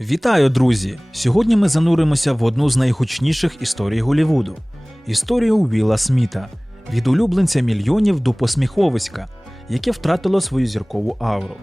Вітаю, друзі! Сьогодні ми зануримося в одну з найгучніших історій Голлівуду – історію Віла Сміта від улюбленця мільйонів до посміховиська, яке втратило свою зіркову ауру.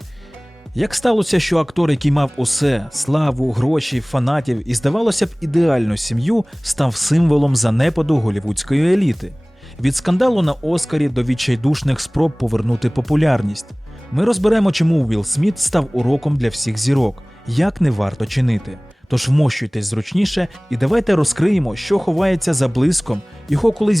Як сталося, що актор, який мав усе славу, гроші, фанатів і, здавалося б, ідеальну сім'ю, став символом занепаду голівудської еліти? Від скандалу на Оскарі до відчайдушних спроб повернути популярність. Ми розберемо, чому Вілл Сміт став уроком для всіх зірок, як не варто чинити. Тож вмощуйтесь зручніше і давайте розкриємо, що ховається за блиском його колись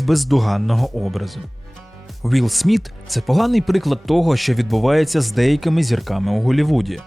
бездоганного образу. Вілл Сміт це поганий приклад того, що відбувається з деякими зірками у Голлівуді.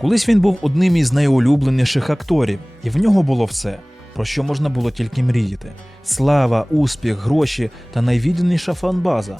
Колись він був одним із найулюбленіших акторів, і в нього було все, про що можна було тільки мріяти: слава, успіх, гроші та найвідданіша фанбаза.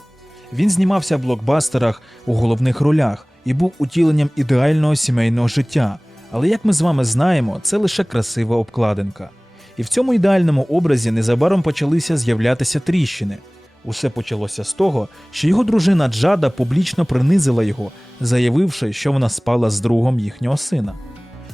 Він знімався в блокбастерах у головних ролях і був утіленням ідеального сімейного життя. Але як ми з вами знаємо, це лише красива обкладинка. І в цьому ідеальному образі незабаром почалися з'являтися тріщини. Усе почалося з того, що його дружина Джада публічно принизила його, заявивши, що вона спала з другом їхнього сина.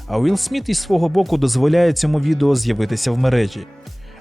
А Уілл Сміт із свого боку дозволяє цьому відео з'явитися в мережі.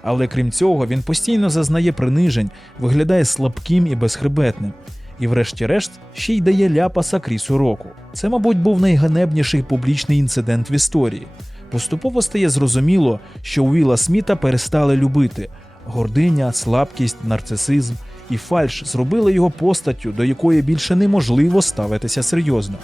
Але крім цього, він постійно зазнає принижень, виглядає слабким і безхребетним. І врешті-решт ще й дає ляпаса Крісу Року. Це, мабуть, був найганебніший публічний інцидент в історії. Поступово стає зрозуміло, що Уіла Сміта перестали любити. Гординя, слабкість, нарцисизм і фальш зробили його постаттю, до якої більше неможливо ставитися серйозно.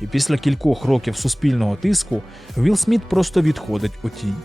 І після кількох років суспільного тиску Вілл Сміт просто відходить у тінь.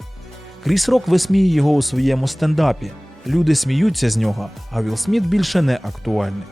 Кріс Рок висміє його у своєму стендапі. Люди сміються з нього, а Вілл Сміт більше не актуальний.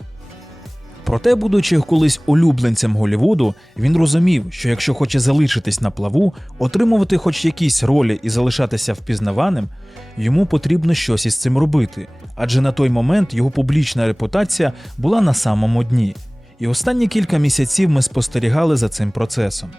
Проте, будучи колись улюбленцем Голлівуду, він розумів, що якщо хоче залишитись на плаву, отримувати хоч якісь ролі і залишатися впізнаваним, йому потрібно щось із цим робити, адже на той момент його публічна репутація була на самому дні. І останні кілька місяців ми спостерігали за цим процесом.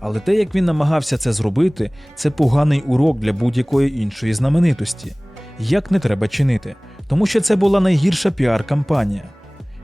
Але те, як він намагався це зробити, це поганий урок для будь-якої іншої знаменитості. Як не треба чинити, тому що це була найгірша піар-кампанія.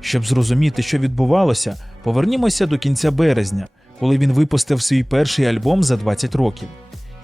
Щоб зрозуміти, що відбувалося, повернімося до кінця березня, коли він випустив свій перший альбом за 20 років.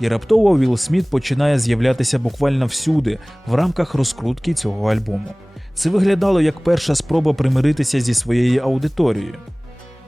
І раптово Вілл Сміт починає з'являтися буквально всюди в рамках розкрутки цього альбому. Це виглядало як перша спроба примиритися зі своєю аудиторією.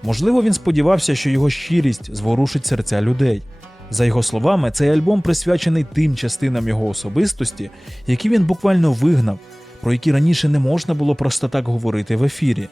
Можливо, він сподівався, що його щирість зворушить серця людей. За його словами, цей альбом присвячений тим частинам його особистості, які він буквально вигнав, про які раніше не можна було просто так говорити в ефірі.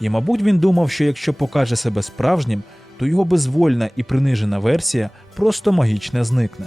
І, мабуть, він думав, що якщо покаже себе справжнім, то його безвольна і принижена версія просто магічно зникне.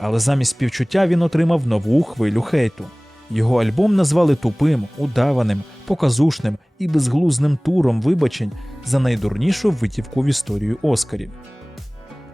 Але замість співчуття він отримав нову хвилю хейту. Його альбом назвали тупим, удаваним, показушним і безглузним туром вибачень за найдурнішу витівку в історію Оскарів.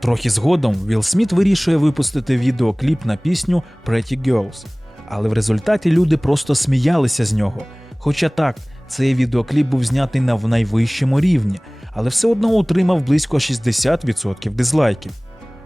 Трохи згодом Вілл Сміт вирішує випустити відеокліп на пісню Pretty Girls, але в результаті люди просто сміялися з нього. Хоча так, цей відеокліп був знятий на найвищому рівні, але все одно отримав близько 60% дизлайків.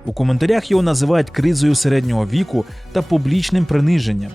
У коментарях його називають кризою середнього віку та публічним приниженням.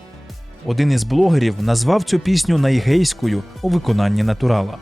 Один із блогерів назвав цю пісню найгейською у виконанні натурала.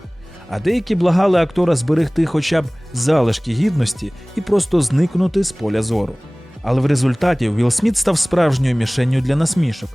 А деякі благали актора зберегти хоча б залишки гідності і просто зникнути з поля зору. Але в результаті Вілл Сміт став справжньою мішенню для насмішок.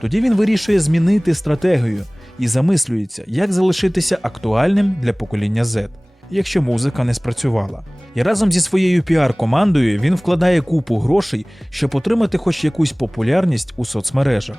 Тоді він вирішує змінити стратегію і замислюється, як залишитися актуальним для покоління Z, якщо музика не спрацювала. І разом зі своєю піар-командою він вкладає купу грошей, щоб отримати хоч якусь популярність у соцмережах.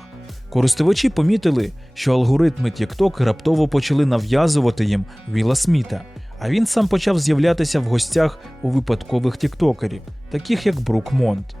Користувачі помітили, що алгоритми TikTok раптово почали нав'язувати їм Віла Сміта, а він сам почав з'являтися в гостях у випадкових тіктокерів, таких як Брук Монт.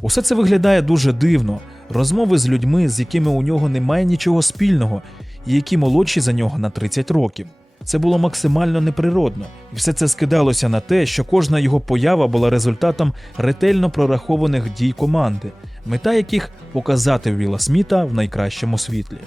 Усе це виглядає дуже дивно. Розмови з людьми, з якими у нього немає нічого спільного, і які молодші за нього на 30 років. Це було максимально неприродно, і все це скидалося на те, що кожна його поява була результатом ретельно прорахованих дій команди, мета яких показати Віла Сміта в найкращому світлі.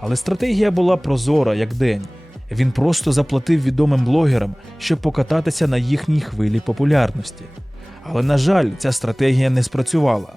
Але стратегія була прозора як день. Він просто заплатив відомим блогерам, щоб покататися на їхній хвилі популярності. Але, на жаль, ця стратегія не спрацювала.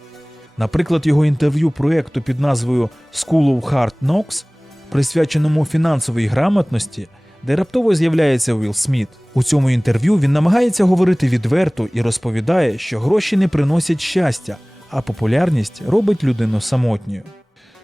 Наприклад, його інтерв'ю проєкту під назвою School of Hard Knocks, присвяченому фінансовій грамотності, де раптово з'являється Уілл Сміт. У цьому інтерв'ю він намагається говорити відверто і розповідає, що гроші не приносять щастя, а популярність робить людину самотньою.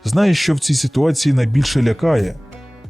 Знаєш, що в цій ситуації найбільше лякає?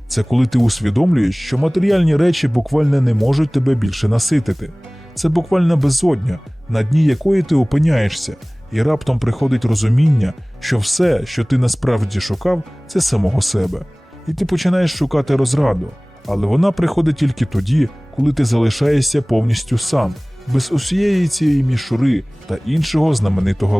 Це коли ти усвідомлюєш, що матеріальні речі буквально не можуть тебе більше наситити. Це буквально безодня, на дні якої ти опиняєшся, і раптом приходить розуміння, що все, що ти насправді шукав, це самого себе. І ти починаєш шукати розраду, але вона приходить тільки тоді, коли ти залишаєшся повністю сам, без усієї цієї мішури та іншого знаменитого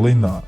лайна.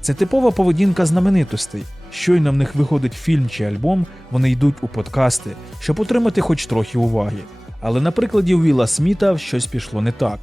Це типова поведінка знаменитостей. Щойно в них виходить фільм чи альбом, вони йдуть у подкасти, щоб отримати хоч трохи уваги. Але на прикладі Уіла Сміта щось пішло не так.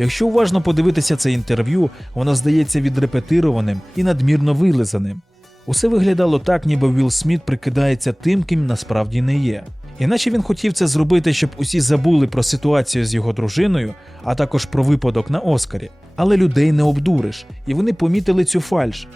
Якщо уважно подивитися це інтерв'ю, воно здається відрепетированим і надмірно вилизаним. Усе виглядало так, ніби Уілл Сміт прикидається тим, ким насправді не є. Іначе він хотів це зробити, щоб усі забули про ситуацію з його дружиною, а також про випадок на Оскарі. Але людей не обдуриш, і вони помітили цю фальш,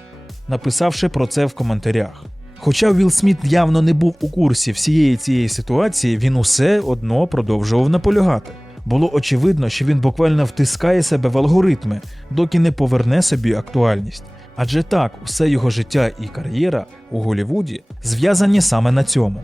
написавши про це в коментарях. Хоча Вілл Сміт явно не був у курсі всієї цієї ситуації, він усе одно продовжував наполягати. Було очевидно, що він буквально втискає себе в алгоритми, доки не поверне собі актуальність. Адже так, усе його життя і кар'єра у Голлівуді зв'язані саме на цьому.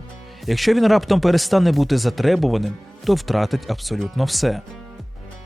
Якщо він раптом перестане бути затребуваним, то втратить абсолютно все.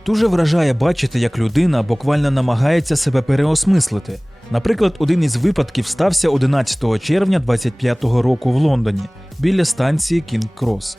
Дуже вражає бачити, як людина буквально намагається себе переосмислити. Наприклад, один із випадків стався 11 червня 25-го року в Лондоні біля станції Кінг Крос.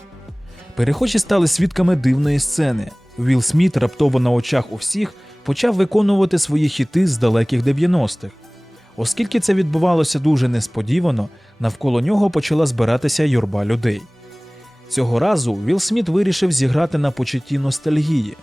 Перехожі стали свідками дивної сцени. Вілл Сміт раптово на очах у всіх почав виконувати свої хіти з далеких 90-х. Оскільки це відбувалося дуже несподівано, навколо нього почала збиратися юрба людей. Цього разу Вілл Сміт вирішив зіграти на почутті ностальгії,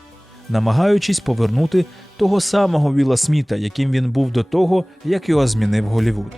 намагаючись повернути того самого Вілла Сміта, яким він був до того, як його змінив Голлівуд.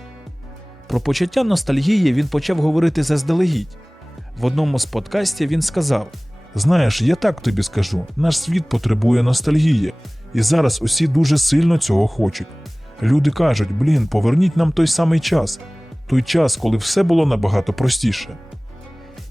Про почуття ностальгії він почав говорити заздалегідь. В одному з подкастів він сказав: Знаєш, я так тобі скажу: наш світ потребує ностальгії, і зараз усі дуже сильно цього хочуть. Люди кажуть: блін, поверніть нам той самий час, той час, коли все було набагато простіше.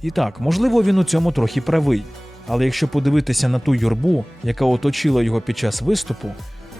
І так, можливо, він у цьому трохи правий. Але якщо подивитися на ту юрбу, яка оточила його під час виступу,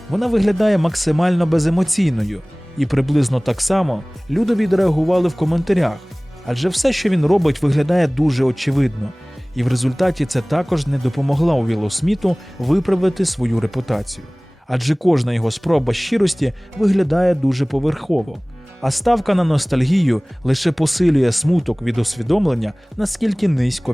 вона виглядає максимально беземоційною, і приблизно так само люди відреагували в коментарях. Адже все, що він робить, виглядає дуже очевидно, і в результаті це також не допомогла Уіллу Сміту виправити свою репутацію. Адже кожна його спроба щирості виглядає дуже поверхово, а ставка на ностальгію лише посилює смуток від усвідомлення, наскільки низько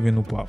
він упав.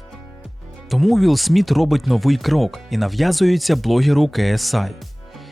Тому Вілл Сміт робить новий крок і нав'язується блогеру KSI.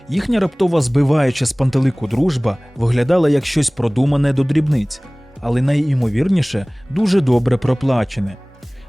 Їхня раптова збиваюча з пантелику дружба виглядала як щось продумане до дрібниць, але найімовірніше дуже добре проплачене.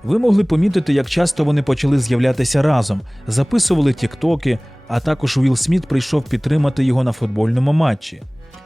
Ви могли помітити, як часто вони почали з'являтися разом, записували тіктоки, а також Уілл Сміт прийшов підтримати його на футбольному матчі.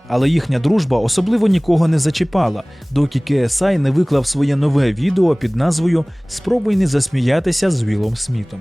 Але їхня дружба особливо нікого не зачіпала, доки KSI не виклав своє нове відео під назвою Спробуй не засміятися з Вілом Смітом.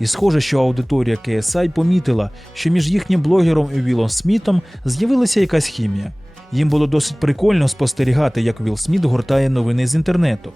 І схоже, що аудиторія KSI помітила, що між їхнім блогером і Вілом Смітом з'явилася якась хімія. Їм було досить прикольно спостерігати, як Вілл Сміт гортає новини з інтернету.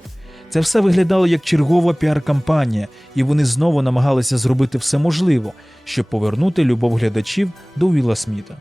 Це все виглядало як чергова піар-кампанія, і вони знову намагалися зробити все можливе, щоб повернути любов глядачів до Віла Сміта.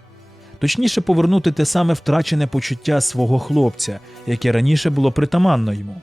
Точніше, повернути те саме втрачене почуття свого хлопця, яке раніше було притаманно йому.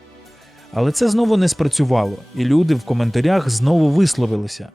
Але це знову не спрацювало, і люди в коментарях знову висловилися.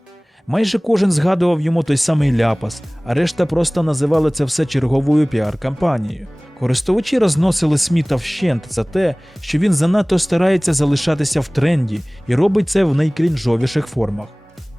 Майже кожен згадував йому той самий ляпас, а решта просто називали це все черговою піар-кампанією. Користувачі розносили Сміта вщент за те, що він занадто старається залишатися в тренді і робить це в найкрінжовіших формах.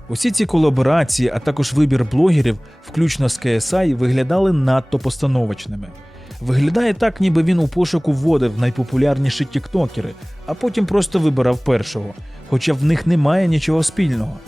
Усі ці колаборації, а також вибір блогерів, включно з KSI, виглядали надто постановочними. Виглядає так, ніби він у пошуку вводив найпопулярніші тіктокери, а потім просто вибирав першого, хоча в них немає нічого спільного.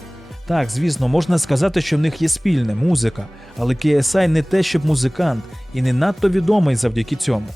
Так, звісно, можна сказати, що в них є спільне музика, але KSI не те, щоб музикант, і не надто відомий завдяки цьому.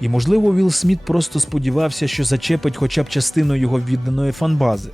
І можливо, Вілл Сміт просто сподівався, що зачепить хоча б частину його відданої фанбази.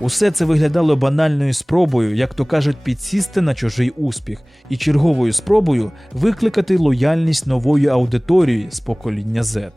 Усе це виглядало банальною спробою, як то кажуть, підсісти на чужий успіх, і черговою спробою викликати лояльність нової аудиторії з покоління Z.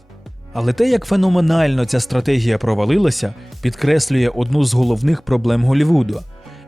Але те, як феноменально ця стратегія провалилася, підкреслює одну з головних проблем Голлівуду.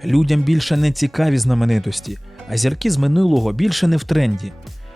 Людям більше не цікаві знаменитості, а зірки з минулого більше не в тренді.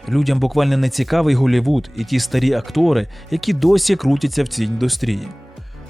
Людям буквально не цікавий Голлівуд і ті старі актори, які досі крутяться в цій індустрії.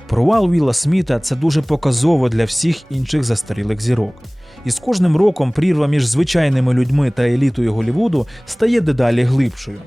Провал Вілла Сміта це дуже показово для всіх інших застарілих зірок. І з кожним роком прірва між звичайними людьми та елітою Голлівуду стає дедалі глибшою.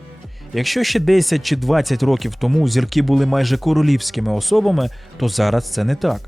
Якщо ще 10 чи 20 років тому зірки були майже королівськими особами, то зараз це не так.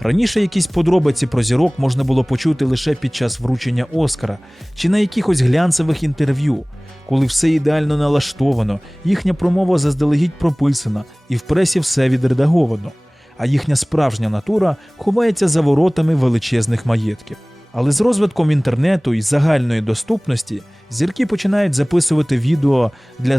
Раніше якісь подробиці про зірок можна було почути лише під час вручення Оскара чи на якихось глянцевих інтерв'ю, коли все ідеально налаштовано, їхня промова заздалегідь прописана і в пресі все відредаговано, а їхня справжня натура ховається за воротами величезних маєтків. Але з розвитком інтернету і загальної доступності зірки починають записувати відео для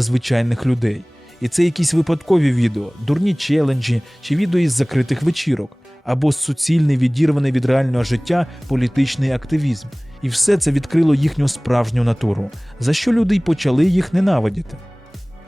звичайних людей. І це якісь випадкові відео, дурні челенджі чи відео із закритих вечірок, або суцільний відірваний від реального життя політичний активізм. І все це відкрило їхню справжню натуру, за що люди й почали їх ненавидіти.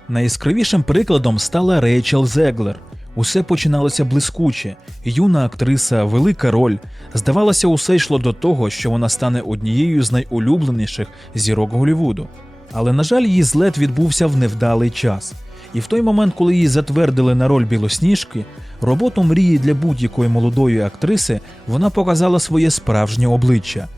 Найяскравішим прикладом стала Рейчел Зеглер. Усе починалося блискуче, юна актриса, велика роль. Здавалося, усе йшло до того, що вона стане однією з найулюбленіших зірок Голлівуду. Але, на жаль, її злет відбувся в невдалий час. І в той момент, коли її затвердили на роль білосніжки, роботу мрії для будь-якої молодої актриси вона показала своє справжнє обличчя.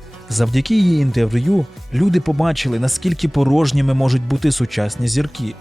Завдяки її інтерв'ю люди побачили, наскільки порожніми можуть бути сучасні зірки.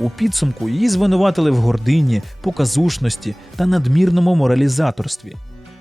У підсумку її звинуватили в гордині, показушності та надмірному моралізаторстві.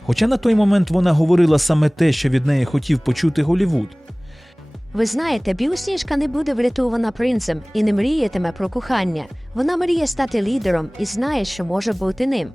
Хоча на той момент вона говорила саме те, що від неї хотів почути Голівуд. Ви знаєте, білосніжка не буде врятована принцем і не мріятиме про кохання. Вона мріє стати лідером і знає, що може бути ним.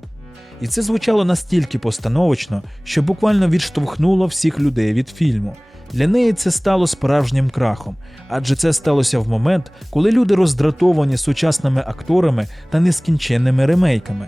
І це звучало настільки постановочно, що буквально відштовхнуло всіх людей від фільму. Для неї це стало справжнім крахом, адже це сталося в момент, коли люди роздратовані сучасними акторами та нескінченними ремейками.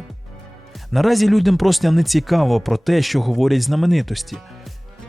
Наразі людям просто не цікаво про те, що говорять знаменитості,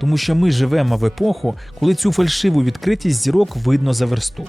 тому що ми живемо в епоху, коли цю фальшиву відкритість зірок видно за версту.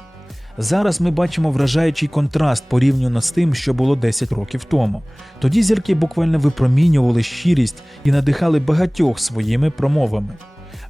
Зараз ми бачимо вражаючий контраст порівняно з тим, що було 10 років тому. Тоді зірки буквально випромінювали щирість і надихали багатьох своїми промовами.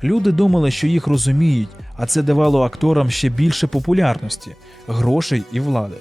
Люди думали, що їх розуміють, а це давало акторам ще більше популярності, грошей і влади.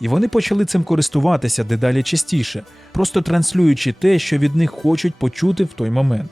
І вони почали цим користуватися дедалі частіше, просто транслюючи те, що від них хочуть почути в той момент.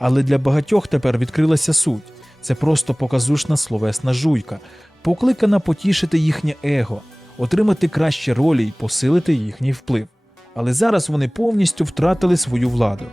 Але для багатьох тепер відкрилася суть це просто показушна словесна жуйка, покликана потішити їхнє его, отримати кращі ролі й посилити їхній вплив. Але зараз вони повністю втратили свою владу.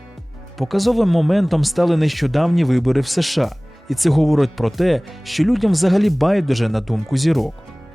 Показовим моментом стали нещодавні вибори в США, і це говорить про те, що людям взагалі байдуже на думку зірок.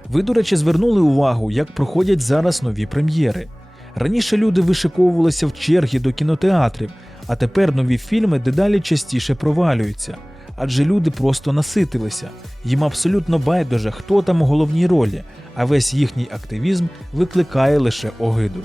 Ви, до речі, звернули увагу, як проходять зараз нові прем'єри. Раніше люди вишиковувалися в черги до кінотеатрів, а тепер нові фільми дедалі частіше провалюються, адже люди просто наситилися. Їм абсолютно байдуже, хто там у головній ролі, а весь їхній активізм викликає лише огиду.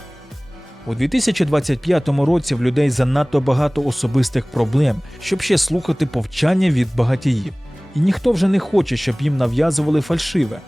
У 2025 році в людей занадто багато особистих проблем, щоб ще слухати повчання від багатіїв. І ніхто вже не хоче, щоб їм нав'язували фальшиве.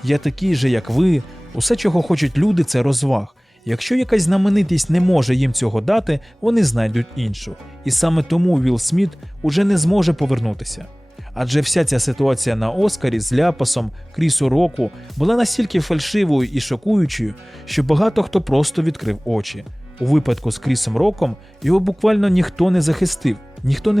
Я такий же, як ви, усе, чого хочуть люди, це розваг. Якщо якась знаменитість не може їм цього дати, вони знайдуть іншу. І саме тому Вілл Сміт уже не зможе повернутися. Адже вся ця ситуація на Оскарі з ляпасом Крісу Року була настільки фальшивою і шокуючою, що багато хто просто відкрив очі. У випадку з Крісом Роком його буквально ніхто не захистив, ніхто не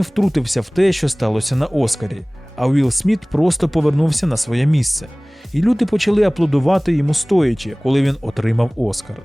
втрутився в те, що сталося на Оскарі. А Уілл Сміт просто повернувся на своє місце. І люди почали аплодувати йому стоячи, коли він отримав Оскар.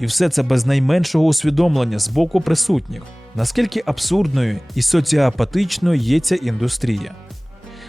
І все це без найменшого усвідомлення з боку присутніх, наскільки абсурдною і соціопатичною є ця індустрія.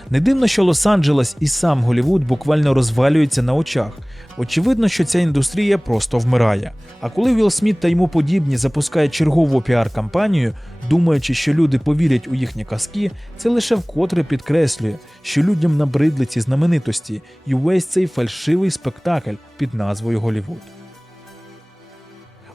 Не дивно, що Лос-Анджелес і сам Голівуд буквально розвалюються на очах. Очевидно, що ця індустрія просто вмирає. А коли Вілл Сміт та йому подібні запускають чергову піар-кампанію, думаючи, що люди повірять у їхні казки, це лише вкотре підкреслює, що людям набридли ці знаменитості і увесь цей фальшивий спектакль під назвою Голівуд.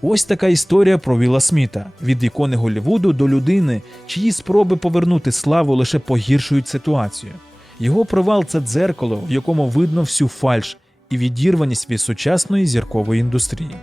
Ось така історія про Віла Сміта від ікони Голлівуду до людини, чиї спроби повернути славу лише погіршують ситуацію. Його провал це дзеркало, в якому видно всю фальш і відірваність від сучасної зіркової індустрії.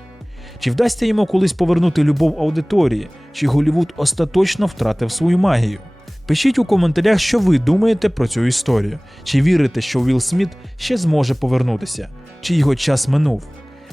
Чи вдасться йому колись повернути любов аудиторії, чи Голівуд остаточно втратив свою магію? Пишіть у коментарях, що ви думаєте про цю історію. Чи вірите, що Вілл Сміт ще зможе повернутися, чи його час минув.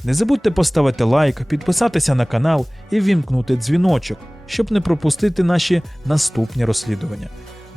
Не забудьте поставити лайк, підписатися на канал і ввімкнути дзвіночок, щоб не пропустити наші наступні розслідування.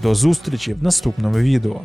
До зустрічі в наступному відео.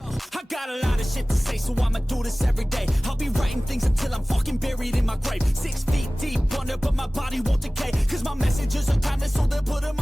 I got a lot of shit to say, so I'ma do this every day. I'll be writing things until I'm fucking buried in my grave. Six feet deep under, but my body won't decay. Cause my messages are timeless, so they'll put them